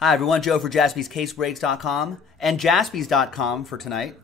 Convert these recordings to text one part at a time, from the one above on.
Hi, everyone. Joe for jaspyscasebreaks.com and jaspys.com for tonight.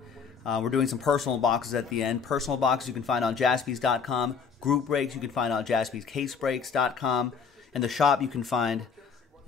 Uh, we're doing some personal boxes at the end. Personal boxes you can find on jaspys.com. Group breaks you can find on jaspyscasebreaks.com. And the shop you can find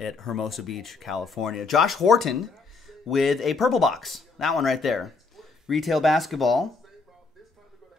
at Hermosa Beach, California. Josh Horton with a purple box. That one right there. Retail basketball.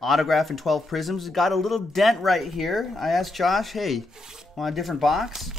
Autograph and 12 Prizms. Got a little dent right here. I asked Josh, hey, want a different box?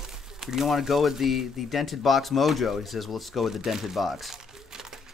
Do you want to go with the, the dented box mojo? He says, well, let's go with the dented box.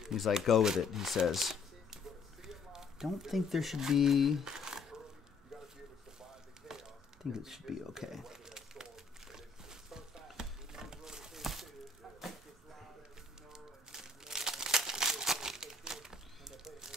He's like, go with it, he says. Don't think there should be... I think it should be okay.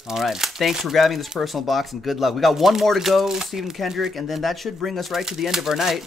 All right. Thanks for grabbing this personal box and good luck. We got one more to go, Stephen Kendrick, and then that should bring us right to the end of our night.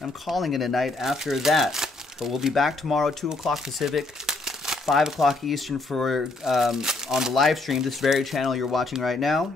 I'm calling it a night after that. But we'll be back tomorrow, 2 o'clock Pacific, 5 o'clock Eastern for um, on the live stream, this very channel you're watching right now,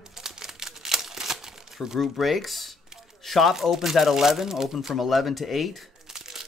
for group breaks. Shop opens at 11, open from 11 to 8.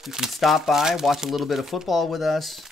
You can stop by, watch a little bit of football with us.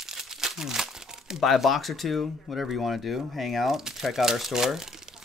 Buy a box or two, whatever you want to do. Hang out, check out our store,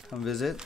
come visit.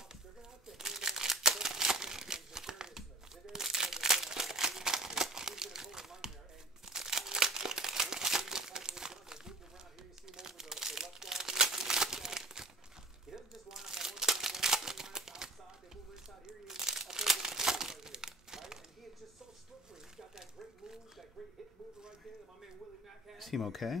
Seem okay.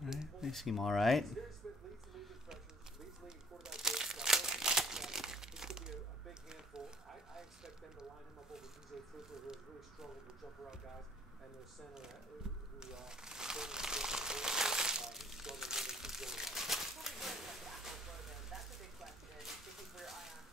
Right, they seem all right.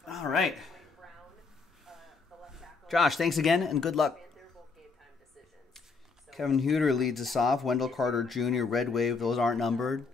All right. Josh, thanks again and good luck. Kevin Huerter leads us off. Wendell Carter Jr., Red Wave, those aren't numbered.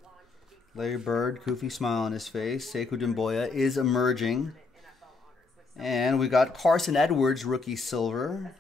Larry Bird, goofy smile on his face. Sekou Doumbouya is emerging. And we got Carson Edwards, rookie silver.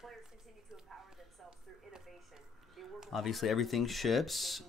Obviously, everything ships.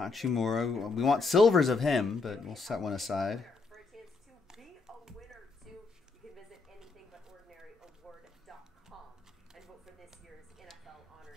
Hachimura, we want silvers of him, but we'll set one aside.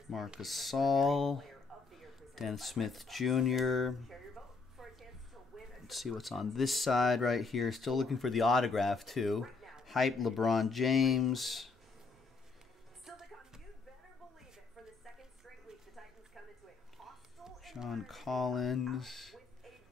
Marcus Saul, Dennis Smith Jr. Let's see what's on this side right here. Still looking for the autograph, too. Hype LeBron James. John Collins.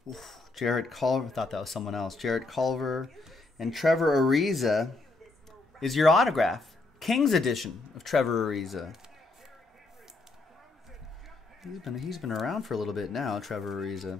Oof, Jarrett Culver. I thought that was someone else. Jarrett Culver. And Trevor Ariza is your autograph. King's edition of Trevor Ariza. He's been he's been around for a little bit now, Trevor Ariza.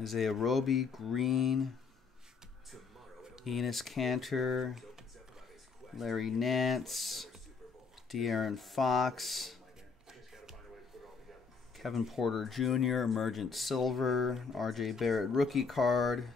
Isaiah Roby, Green, Enes Kanter, Larry Nance, De'Aaron Fox, Kevin Porter Jr., Emergent Silver, RJ Barrett rookie card,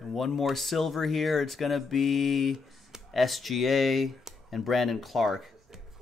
and one more silver here. It's going to be SGA and Brandon Clarke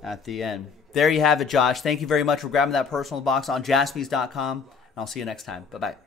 at the end. There you have it, Josh. Thank you very much for grabbing that personal box on jaspys.com. And I'll see you next time. Bye bye.